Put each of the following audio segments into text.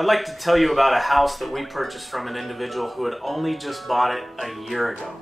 I'd like to tell you about a house that we purchased from an individual who had only just bought it a year ago.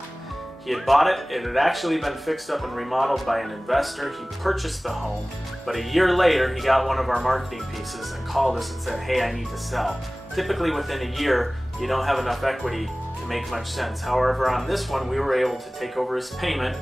He had bought it, it had actually been fixed up and remodeled by an investor. He purchased the home, but a year later he got one of our marketing pieces and called us and said, hey, I need to sell. Typically within a year, you don't have enough equity to make much sense. However, on this one, we were able to take over his payment,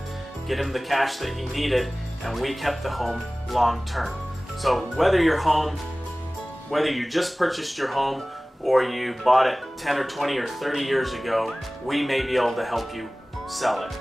get him the cash that he needed, and we kept the home long term. So whether your home whether you just purchased your home or you bought it 10 or 20 or 30 years ago, we may be able to help you sell it.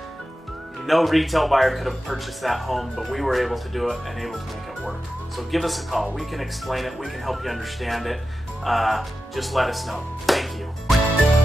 No retail buyer could have purchased that home, but we were able to do it and able to make it work. So give us a call. We can explain it. We can help you understand it. Uh, just let us know. Thank you.